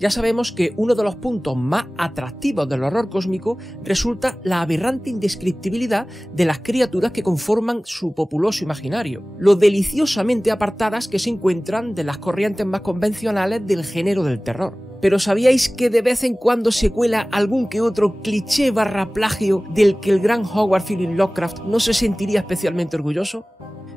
ya sabemos que uno de los puntos más atractivos del horror cósmico resulta la aberrante indescriptibilidad de las criaturas que conforman su populoso imaginario, lo deliciosamente apartadas que se encuentran de las corrientes más convencionales del género del terror. Pero ¿sabíais que de vez en cuando se cuela algún que otro cliché barra plagio del que el gran Howard Philip Lovecraft no se sentiría especialmente orgulloso?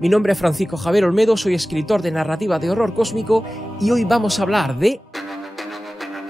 Mi nombre es Francisco Javier Olmedo, soy escritor de narrativa de horror cósmico y hoy vamos a hablar de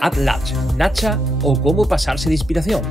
Atlatch, Nacha o cómo pasarse de inspiración.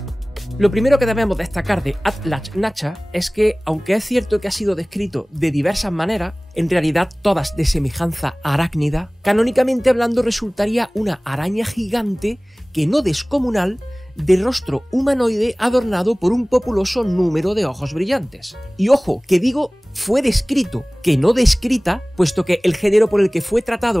Lo primero que debemos destacar de Atlatch Nacha es que, aunque es cierto que ha sido descrito de diversas maneras, en realidad todas de semejanza arácnida, canónicamente hablando resultaría una araña gigante que no descomunal de rostro humanoide adornado por un populoso número de ojos brillantes. Y ojo, que digo fue descrito, que no descrita, puesto que el género por el que fue tratado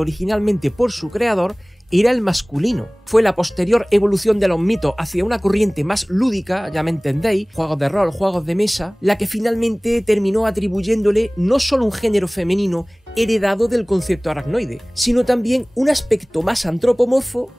originalmente por su creador era el masculino. Fue la posterior evolución de los mitos hacia una corriente más lúdica, ya me entendéis, juegos de rol, juegos de mesa, la que finalmente terminó atribuyéndole no solo un género femenino heredado del concepto aracnoide, sino también un aspecto más antropomorfo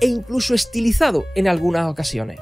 e incluso estilizado en algunas ocasiones.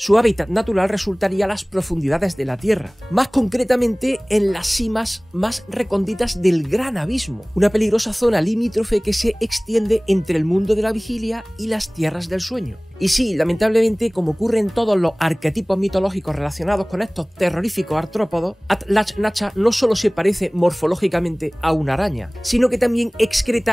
Su hábitat natural resultaría las profundidades de la Tierra, más concretamente en las cimas más recónditas del Gran Abismo, una peligrosa zona limítrofe que se extiende entre el mundo de la vigilia y las tierras del sueño. Y sí, lamentablemente, como ocurre en todos los arquetipos mitológicos relacionados con estos terroríficos artrópodos, Atlach Nacha no solo se parece morfológicamente a una araña, sino que también excreta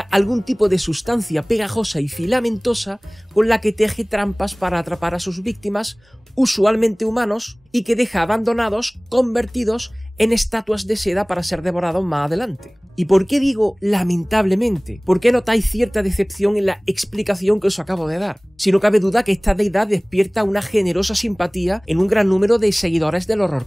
algún tipo de sustancia pegajosa y filamentosa con la que teje trampas para atrapar a sus víctimas, usualmente humanos, y que deja abandonados, convertidos en estatuas de seda para ser devorados más adelante. ¿Y por qué digo lamentablemente? ¿Por qué notáis cierta decepción en la explicación que os acabo de dar? Si no cabe duda que esta deidad despierta una generosa simpatía en un gran número de seguidores del horror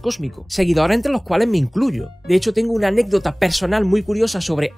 cósmico, seguidores entre los cuales me incluyo. De hecho, tengo una anécdota personal muy curiosa sobre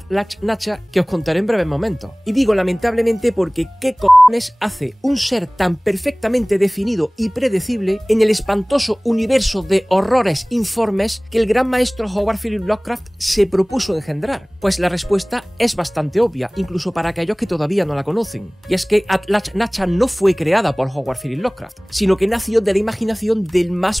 Nacha que os contaré en breves momentos. Y digo lamentablemente porque ¿qué cojones hace un ser tan perfectamente definido y predecible en el espantoso universo de horrores informes que el gran maestro Howard Philip Lovecraft se propuso engendrar? Pues la respuesta es bastante obvia, incluso para aquellos que todavía no la conocen. Y es que Atlach Nacha no fue creada por Howard Philip Lovecraft, sino que nació de la imaginación del más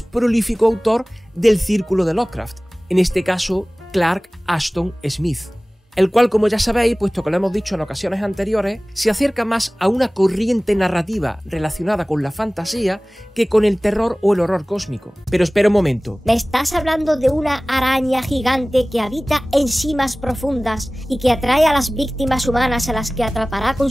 prolífico autor del círculo de Lovecraft, en este caso Clark Ashton Smith el cual, como ya sabéis, puesto que lo hemos dicho en ocasiones anteriores, se acerca más a una corriente narrativa relacionada con la fantasía que con el terror o el horror cósmico. Pero espera un momento. ¿Me estás hablando de una araña gigante que habita en cimas profundas y que atrae a las víctimas humanas a las que atrapará con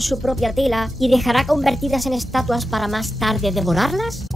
su propia tela y dejará convertidas en estatuas para más tarde devorarlas?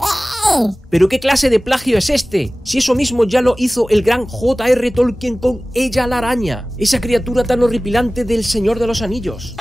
¿Pero qué clase de plagio es este? Si eso mismo ya lo hizo el gran J.R. Tolkien con Ella la araña, esa criatura tan horripilante del Señor de los Anillos.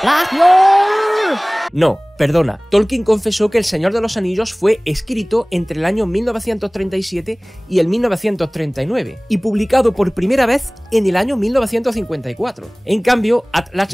No, perdona, Tolkien confesó que El Señor de los Anillos fue escrito entre el año 1937 y el 1939 y publicado por primera vez en el año 1954. En cambio,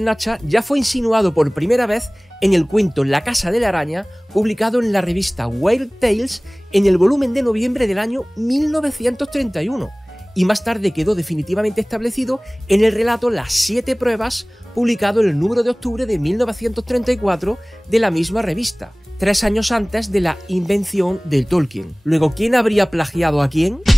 Nacha ya fue insinuado por primera vez en el cuento La Casa de la Araña, publicado en la revista Wild Tales en el volumen de noviembre del año 1931 y más tarde quedó definitivamente establecido en el relato Las siete pruebas, publicado el número de octubre de 1934 de la misma revista, tres años antes de la invención del Tolkien. Luego, ¿quién habría plagiado a quién?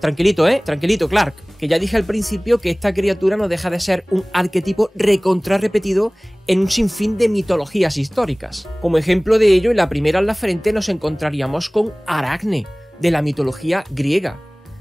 Tranquilito, ¿eh? Tranquilito, Clark. Que ya dije al principio que esta criatura no deja de ser un arquetipo recontra repetido en un sinfín de mitologías históricas. Como ejemplo de ello, en la primera en la frente nos encontraríamos con Aracne, de la mitología griega.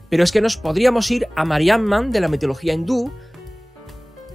Pero es que nos podríamos ir a Mariamman, de la mitología hindú,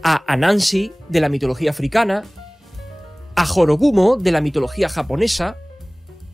a Anansi, de la mitología africana, a Jorogumo, de la mitología japonesa,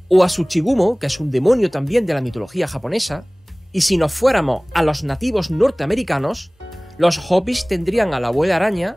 o a Tsuchigumo, que es un demonio también de la mitología japonesa, y si nos fuéramos a los nativos norteamericanos, los Hopis tendrían a la abuela araña,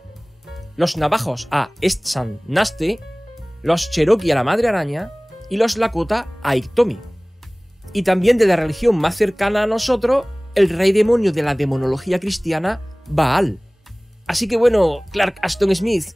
los navajos a Estsan Naste, los Cherokee a la madre araña y los Lakota a Iktomi. Y también de la religión más cercana a nosotros, el rey demonio de la demonología cristiana, Baal. Así que bueno, Clark Aston Smith.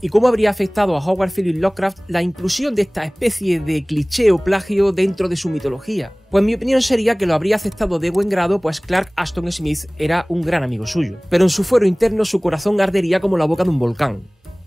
Y cómo habría afectado a Howard Phillips Lovecraft la inclusión de esta especie de cliché o plagio dentro de su mitología. Pues mi opinión sería que lo habría aceptado de buen grado, pues Clark Aston Smith era un gran amigo suyo, pero en su fuero interno su corazón ardería como la boca de un volcán.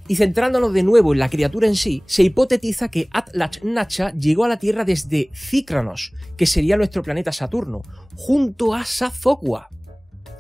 Y centrándonos de nuevo en la criatura en sí, se hipotetiza que Atlach Nacha llegó a la Tierra desde Cícranos, que sería nuestro planeta Saturno, junto a Sazogua.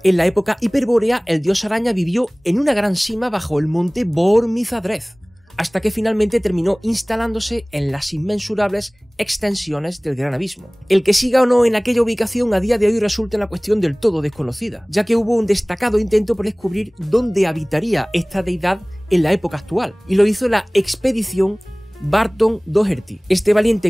En la época hiperbórea, el dios araña vivió en una gran cima bajo el monte Bormizadrez, hasta que finalmente terminó instalándose en las inmensurables extensiones del Gran Abismo. El que siga o no en aquella ubicación a día de hoy resulta una cuestión del todo desconocida, ya que hubo un destacado intento por descubrir dónde habitaría esta deidad en la época actual, y lo hizo la expedición Barton Doherty. Este valiente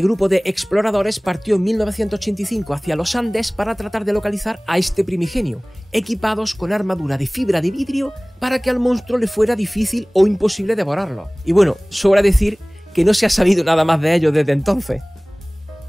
grupo de exploradores partió en 1985 hacia los Andes para tratar de localizar a este primigenio, equipados con armadura de fibra de vidrio para que al monstruo le fuera difícil o imposible devorarlo. Y bueno, sobra decir que no se ha sabido nada más de ello desde entonces.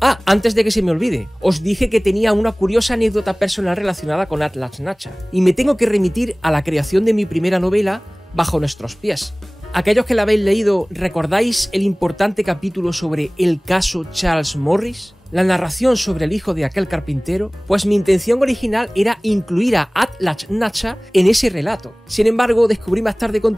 Ah, antes de que se me olvide, os dije que tenía una curiosa anécdota personal relacionada con Atlas Nacha, y me tengo que remitir a la creación de mi primera novela, Bajo nuestros pies, Aquellos que la habéis leído, ¿recordáis el importante capítulo sobre el caso Charles Morris? La narración sobre el hijo de aquel carpintero, pues mi intención original era incluir a Atlas Nacha en ese relato. Sin embargo, descubrí más tarde con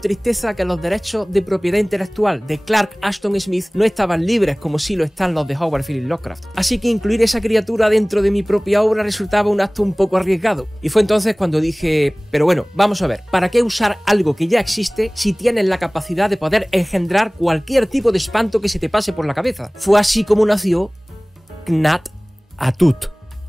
tristeza que los derechos de propiedad intelectual de Clark Ashton Smith no estaban libres como si lo están los de Howard Phillips Lovecraft. Así que incluir esa criatura dentro de mi propia obra resultaba un acto un poco arriesgado. Y fue entonces cuando dije, pero bueno, vamos a ver, ¿para qué usar algo que ya existe si tienes la capacidad de poder engendrar cualquier tipo de espanto que se te pase por la cabeza? Fue así como nació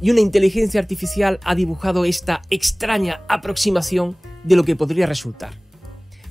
Y una inteligencia artificial ha dibujado esta extraña aproximación de lo que podría resultar.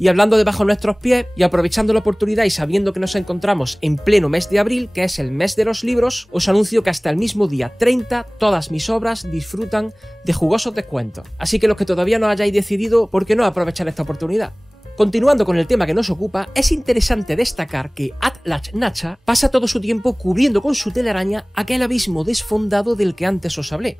Y hablando de bajo nuestros pies y aprovechando la oportunidad y sabiendo que nos encontramos en pleno mes de abril, que es el mes de los libros, os anuncio que hasta el mismo día 30 todas mis obras disfrutan de jugosos descuentos. Así que los que todavía no hayáis decidido, ¿por qué no aprovechar esta oportunidad? Continuando con el tema que nos ocupa, es interesante destacar que Atlas Nacha pasa todo su tiempo cubriendo con su telaraña aquel abismo desfondado del que antes os hablé,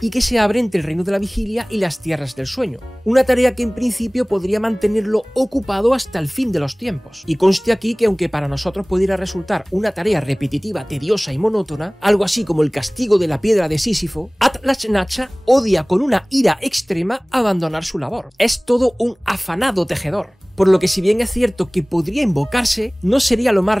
y que se abre entre el reino de la vigilia y las tierras del sueño. Una tarea que en principio podría mantenerlo ocupado hasta el fin de los tiempos. Y conste aquí que aunque para nosotros pudiera resultar una tarea repetitiva, tediosa y monótona, algo así como el castigo de la piedra de Sísifo, Atlas Nacha odia con una ira extrema abandonar su labor. Es todo un afanado tejedor por lo que si bien es cierto que podría invocarse, no sería lo más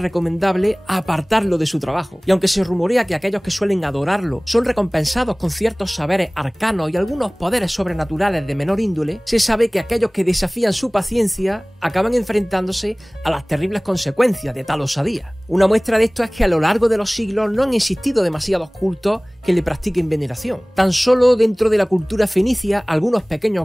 recomendable apartarlo de su trabajo. Y aunque se rumorea que aquellos que suelen adorarlo son recompensados con ciertos saberes arcanos y algunos poderes sobrenaturales de menor índole, se sabe que aquellos que desafían su paciencia acaban enfrentándose a las terribles consecuencias de tal osadía. Una muestra de esto es que a lo largo de los siglos no han existido demasiados cultos que le practiquen veneración. Tan solo dentro de la cultura fenicia, algunos pequeños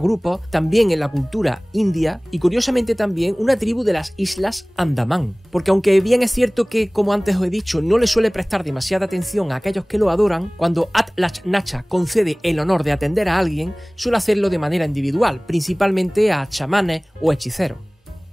grupos, también en la cultura india y curiosamente también una tribu de las islas Andamán. Porque aunque bien es cierto que, como antes os he dicho, no le suele prestar demasiada atención a aquellos que lo adoran, cuando Atlas Nacha concede el honor de atender a alguien, suele hacerlo de manera individual, principalmente a chamanes o hechiceros.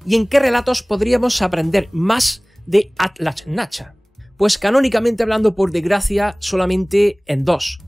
¿Y en qué relatos podríamos aprender más de Atlas Nacha? Pues canónicamente hablando, por desgracia, solamente en dos.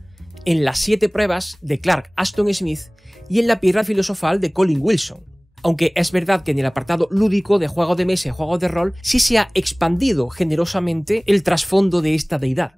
En las siete pruebas de Clark Aston Smith y en la piedra filosofal de Colin Wilson. Aunque es verdad que en el apartado lúdico de juegos de mesa y juegos de rol sí se ha expandido generosamente el trasfondo de esta deidad.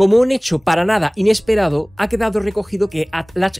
Como un hecho para nada inesperado, ha quedado recogido que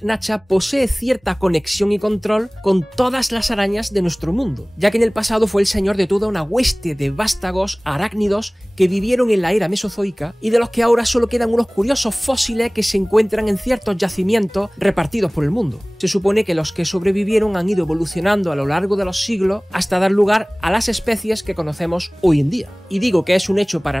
Nacha posee cierta conexión y control con todas las arañas de nuestro mundo, ya que en el pasado fue el señor de toda una hueste de vástagos arácnidos que vivieron en la era mesozoica y de los que ahora solo quedan unos curiosos fósiles que se encuentran en ciertos yacimientos repartidos por el mundo. Se supone que los que sobrevivieron han ido evolucionando a lo largo de los siglos hasta dar lugar a las especies que conocemos hoy en día. Y digo que es un hecho para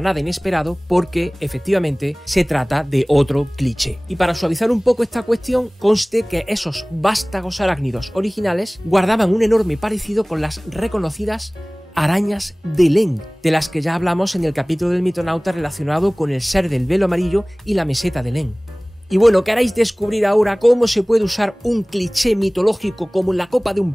nada inesperado porque, efectivamente, se trata de otro cliché. Y para suavizar un poco esta cuestión, conste que esos vástagos arácnidos originales guardaban un enorme parecido con las reconocidas arañas de Len, de las que ya hablamos en el capítulo del mitonauta relacionado con el ser del velo amarillo y la meseta de Len. Y bueno, queréis descubrir ahora cómo se puede usar un cliché mitológico como la copa de un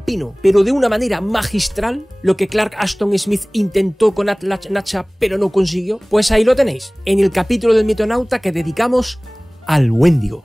pino, pero de una manera magistral, lo que Clark Aston Smith intentó con Atlas Nacha pero no consiguió, pues ahí lo tenéis, en el capítulo del mitonauta que dedicamos al Wendigo.